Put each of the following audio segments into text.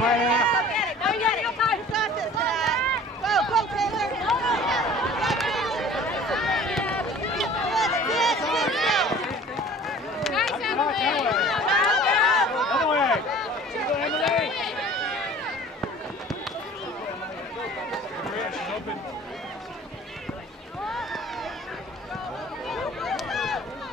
Mày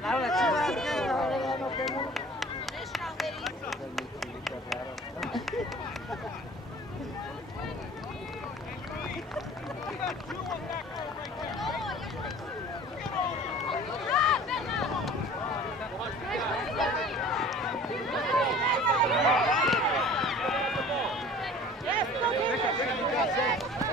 Claro.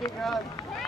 Good job.